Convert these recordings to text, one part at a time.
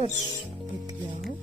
перша петля.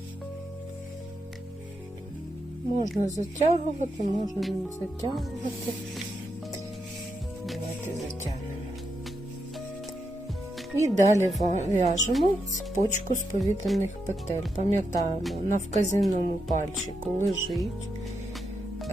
Можна затягувати, можна не затягувати. Давайте затягнемо. І далі в'яжемо цепочку з повітряних петель. Пам'ятаємо, на вказівному пальчику лежить.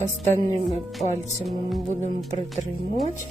Останніми пальцями ми будемо притримувати.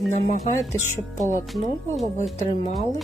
Намагайтеся, щоб полотно було, ви тримали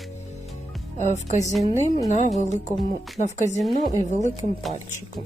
вказівним на великому, на вказівну і великим пальчиком.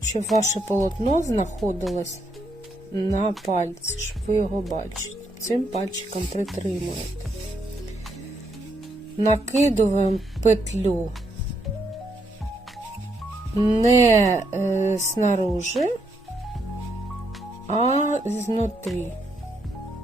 Щоб ваше полотно знаходилось на пальці, щоб ви його бачите. Цим пальчиком притримуєте. Накидуємо петлю не е, снаружи, а знутрі.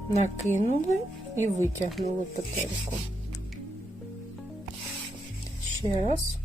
Накинули і витягнули петельку. Ще раз.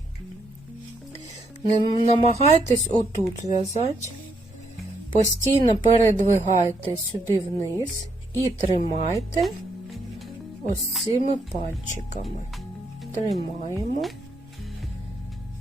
Намагайтесь отут в'язати. Постійно передвигайте сюди вниз і тримайте ось цими пальчиками. Тримаємо,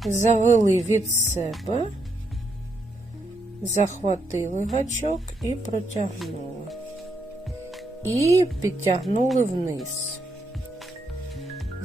завели від себе, захватили гачок і протягнули. І підтягнули вниз.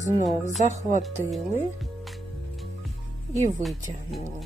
Знов захватили і витягнули.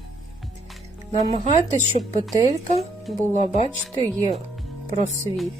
Намагайтесь, щоб петелька була, бачите, є просвіт,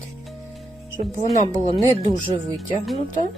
щоб вона була не дуже витягнута,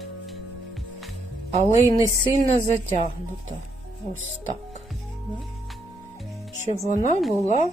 але й не сильно затягнута. Ось так. Щоб вона була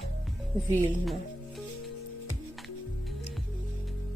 вільна.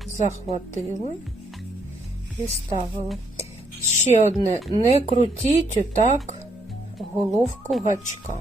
Захватили і ставили. Ще одне, не крутіть отак головку гачка.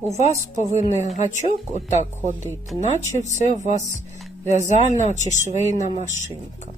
У вас повинен гачок отак ходити, наче це у вас в'язальна чи швейна машинка.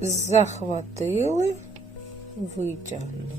Захватили, витягнули.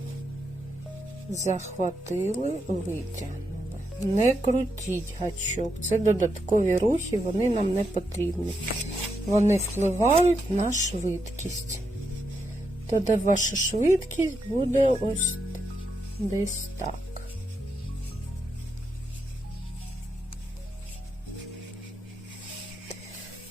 Захватили, витягнули. Не крутіть гачок. Це додаткові рухи, вони нам не потрібні. Вони впливають на швидкість. Тоді ваша швидкість буде ось десь так.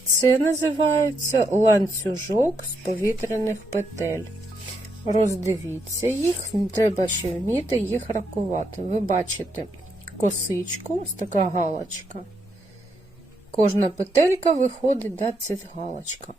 Це називається ланцюжок з повітряних петель. Роздивіться їх, треба ще вміти їх рахувати. Ви бачите косичку, ось така галочка. Кожна петелька виходить, да, це галочка.